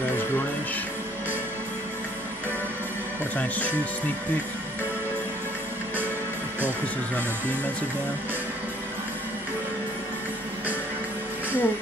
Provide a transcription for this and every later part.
guys Grown-ish. Fortnite Street sneak peek. The focus is on the demons again. Hmm.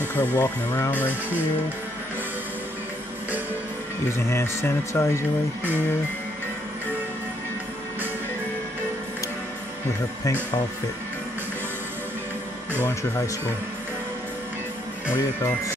Look her walking around right here. Using hand sanitizer right here. With her pink outfit. Going through high school. 我也到。